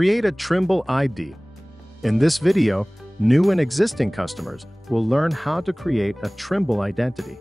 Create a Trimble ID. In this video, new and existing customers will learn how to create a Trimble identity.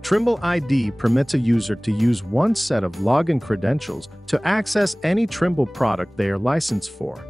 Trimble ID permits a user to use one set of login credentials to access any Trimble product they are licensed for.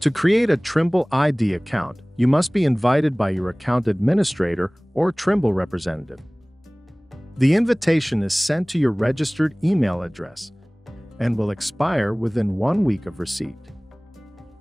To create a Trimble ID account, you must be invited by your account administrator or Trimble representative. The invitation is sent to your registered email address and will expire within one week of receipt.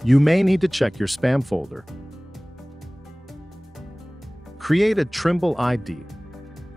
You may need to check your spam folder. Create a Trimble ID.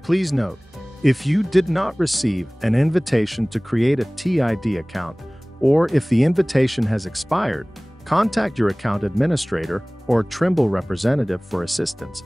Please note, if you did not receive an invitation to create a TID account, or if the invitation has expired, contact your account administrator or Trimble representative for assistance.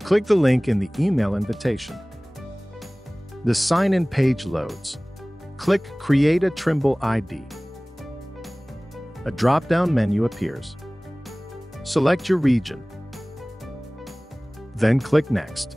Click the link in the email invitation. The sign-in page loads. Click Create a Trimble ID. A drop-down menu appears. Select your region. Then click Next.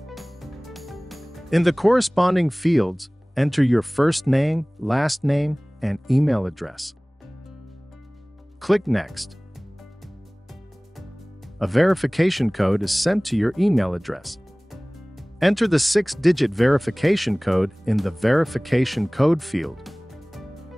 In the corresponding fields, enter your first name, last name, and email address. Click Next. A verification code is sent to your email address. Enter the six-digit verification code in the Verification Code field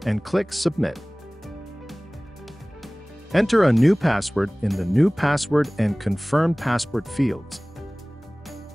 and click Submit. Enter a new password in the New Password and Confirm Password fields.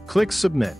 Click Submit.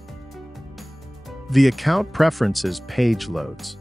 The Account Preferences page loads.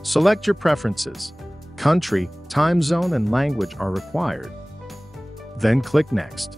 Select your preferences. Country, time zone, and language are required. Then click Next.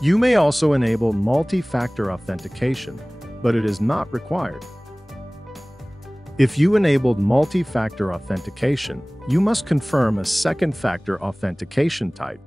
You may also enable multi-factor authentication, but it is not required. If you enabled multi-factor authentication, you must confirm a second factor authentication type.